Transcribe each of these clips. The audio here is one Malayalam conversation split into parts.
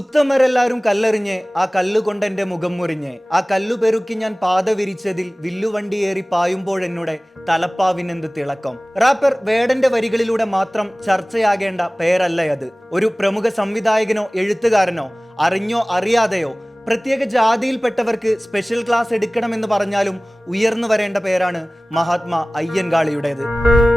ഉത്തമരെല്ലാരും കല്ലെറിഞ്ഞ് ആ കല്ലുകൊണ്ട് എന്റെ മുഖം മുറിഞ്ഞ്. ആ കല്ലു പെരുക്കി ഞാൻ പാത വിരിച്ചതിൽ വില്ലുവണ്ടിയേറി പായുമ്പോഴെന്നുടെ തലപ്പാവിനെന്ത് തിളക്കം. റാപ്പർ വേടന്റെ വരികളിലൂടെ മാത്രം ചർച്ചയാകേണ്ട പേരല്ല അത്. ഒരു പ്രമുഖ സംവിധായകനോ എഴുത്തുകാരനോ അറിഞ്ഞോ അറിയാതെയോ പ്രത്യേക ജാതിയിൽപ്പെട്ടവർക്ക് സ്പെഷ്യൽ ക്ലാസ് എടുക്കണമെന്ന് പറഞ്ഞാലും ഉയർന്നു വരേണ്ട പേരാണ് മഹാത്മാ അയ്യൻകാളിയുടേത്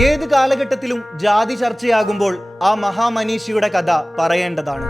ഏത് കാലഘട്ടത്തിലും ജാതി ചർച്ചയാകുമ്പോൾ ആ മഹാമനീഷിയുടെ കഥ പറയേണ്ടതാണ്.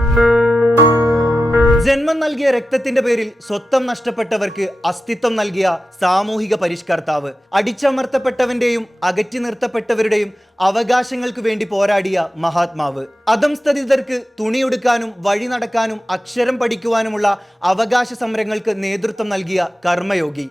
ജന്മം നൽകിയ രക്തത്തിന്റെ പേരിൽ സ്വത്തം നഷ്ടപ്പെട്ടവർക്ക് അസ്തിത്വം നൽകിയ സാമൂഹിക പരിഷ്കർത്താവ് അടിച്ചമർത്തപ്പെട്ടവന്റെയും അകറ്റി നിർത്തപ്പെട്ടവരുടെയും അവകാശങ്ങൾക്ക് വേണ്ടി പോരാടിയ മഹാത്മാവ്. അധംസ്ഥിതർക്ക് തുണിയൊടുക്കാനും വഴി നടക്കാനും അക്ഷരം പഠിക്കുവാനുമുള്ള അവകാശ സമരങ്ങൾക്ക് നേതൃത്വം നൽകിയ കർമ്മയോഗി.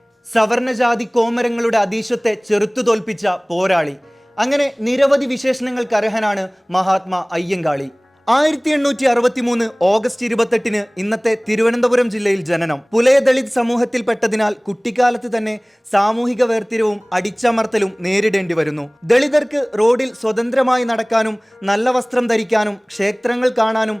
സവർണജാതി കോമരങ്ങളുടെ അതീശത്തെ ചെറുത്തു തോൽപ്പിച്ച പോരാളി. അങ്ങനെ നിരവധി വിശേഷണങ്ങൾക്ക് അർഹനാണ് മഹാത്മാ അയ്യങ്കാളി. ആയിരത്തി എണ്ണൂറ്റി അറുപത്തി മൂന്ന് ഓഗസ്റ്റ് ഇരുപത്തെട്ടിന് ഇന്നത്തെ തിരുവനന്തപുരം ജില്ലയിൽ ജനനം. പുലയ ദളിത് സമൂഹത്തിൽപ്പെട്ടതിനാൽ കുട്ടിക്കാലത്ത് തന്നെ സാമൂഹിക വേർതിരിവും അടിച്ചമർത്തലും നേരിടേണ്ടി വരുന്നു. ദളിതർക്ക് റോഡിൽ സ്വതന്ത്രമായി നടക്കാനും നല്ല വസ്ത്രം ധരിക്കാനും ക്ഷേത്രങ്ങൾ കാണാനും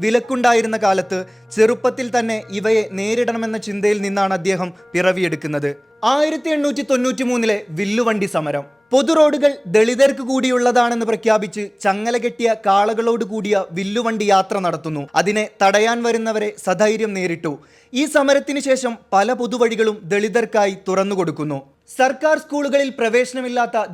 വിലക്കുണ്ടായിരുന്ന കാലത്ത് ചെറുപ്പത്തിൽ തന്നെ ഇവയെ നേരിടണമെന്ന ചിന്തയിൽ നിന്നാണ് അദ്ദേഹം പിറവിയെടുക്കുന്നത്. ആയിരത്തി എണ്ണൂറ്റി തൊണ്ണൂറ്റി മൂന്നിലെ വില്ലുവണ്ടി സമരം. പൊതു റോഡുകൾ ദളിതർക്ക് കൂടിയുള്ളതാണെന്ന് പ്രഖ്യാപിച്ച് ചങ്ങല കെട്ടിയ കാളകളോട് കൂടിയ വില്ലുവണ്ടി യാത്ര നടത്തുന്നു. അതിനെ തടയാൻ വരുന്നവരെ സധൈര്യം നേരിട്ടു. ഈ സമരത്തിന് ശേഷം പല പൊതുവഴികളും ദളിതർക്കായി തുറന്നുകൊടുക്കുന്നു. സർക്കാർ സ്കൂളുകളിൽ പ്രവേശനമില്ലാത്ത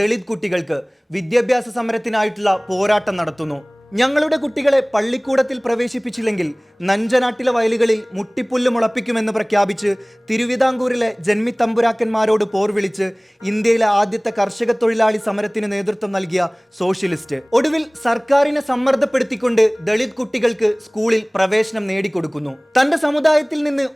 ദളിത് കുട്ടികൾക്ക് വിദ്യാഭ്യാസ സമരത്തിനായിട്ടുള്ള പോരാട്ടം നടത്തുന്നു. ഞങ്ങളുടെ കുട്ടികളെ പള്ളിക്കൂടത്തിൽ പ്രവേശിപ്പിച്ചില്ലെങ്കിൽ നഞ്ചനാട്ടിലെ വയലുകളിൽ മുട്ടിപ്പുല്ല് മുളപ്പിക്കുമെന്ന് പ്രഖ്യാപിച്ച് തിരുവിതാംകൂറിലെ ജന്മിത്തമ്പുരാക്കന്മാരോട് പോർ വിളിച്ച് ഇന്ത്യയിലെ ആദ്യത്തെ കർഷക തൊഴിലാളി സമരത്തിന് നേതൃത്വം നൽകിയ സോഷ്യലിസ്റ്റ്. ഒടുവിൽ സർക്കാരിനെ സമ്മർദ്ദപ്പെടുത്തിക്കൊണ്ട് ദളിത് കുട്ടികൾക്ക് സ്കൂളിൽ പ്രവേശനം നേടിക്കൊടുക്കുന്നു. തന്റെ സമുദായത്തിൽ നിന്ന്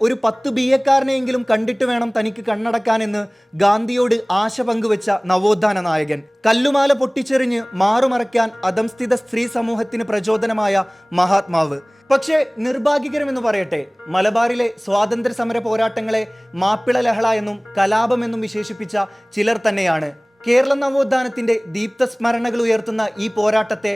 ഒരു പത്ത് ബി എക്കാരനെയെങ്കിലും കണ്ടിട്ട് വേണം തനിക്ക് കണ്ണടക്കാനെന്ന് ഗാന്ധിയോട് ആശ പങ്കുവെച്ച നവോത്ഥാന നായകൻ. കല്ലുമാല പൊട്ടിച്ചെറിഞ്ഞ് മാറുമറയ്ക്കാൻ അധംസ്ഥിത സ്ത്രീ സമൂഹത്തിന് പ്രചോദനമായ മഹാത്മാവ്. പക്ഷേ നിർഭാഗ്യകരമെന്ന് പറയട്ടെ മലബാറിലെ സ്വാതന്ത്ര്യ സമര പോരാട്ടങ്ങളെ മാപ്പിള ലഹള എന്നും കലാപമെന്നും വിശേഷിപ്പിച്ച ചിലർ തന്നെയാണ്. കേരള നവോത്ഥാനത്തിന്റെ ദീപ്ത സ്മരണകൾ ഉയർത്തുന്ന ഈ പോരാട്ടത്തെ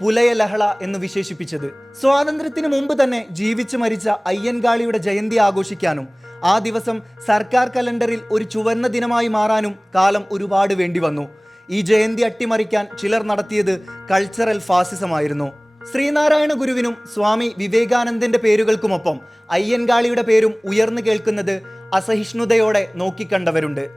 പുലയ ലഹള എന്ന് വിശേഷിപ്പിച്ചത്. സ്വാതന്ത്ര്യത്തിന് മുമ്പ് തന്നെ ജീവിച്ചു മരിച്ച അയ്യൻകാളിയുടെ ജയന്തി ആഘോഷിക്കാനും ആ ദിവസം സർക്കാർ കലണ്ടറിൽ ഒരു ചുവന്ന ദിനമായി മാറാനും കാലം ഒരുപാട് വേണ്ടി വന്നു ഈ ജയന്തി അട്ടിമറിക്കാൻ ചിലർ നടത്തിയത് കൾച്ചറൽ ഫാസിസമായിരുന്നു ശ്രീനാരായണ ഗുരുവിനും സ്വാമി വിവേകാനന്ദന്റെ പേരുകൾക്കുമൊപ്പം അയ്യൻകാളിയുടെ പേരും ഉയർന്നു കേൾക്കുന്നത് അസഹിഷ്ണുതയോടെ നോക്കിക്കണ്ടവരുണ്ട്.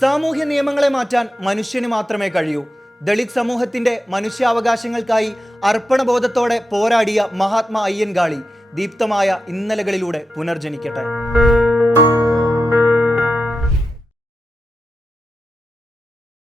സാമൂഹ്യ നിയമങ്ങളെ മാറ്റാൻ മനുഷ്യന് മാത്രമേ കഴിയൂ. ദളിത് സമൂഹത്തിന്റെ മനുഷ്യാവകാശങ്ങൾക്കായി അർപ്പണബോധത്തോടെ പോരാടിയ മഹാത്മാ അയ്യൻകാളി ദീപ്തമായ ഇന്നലകളിലൂടെ പുനർജനിക്കട്ടെ.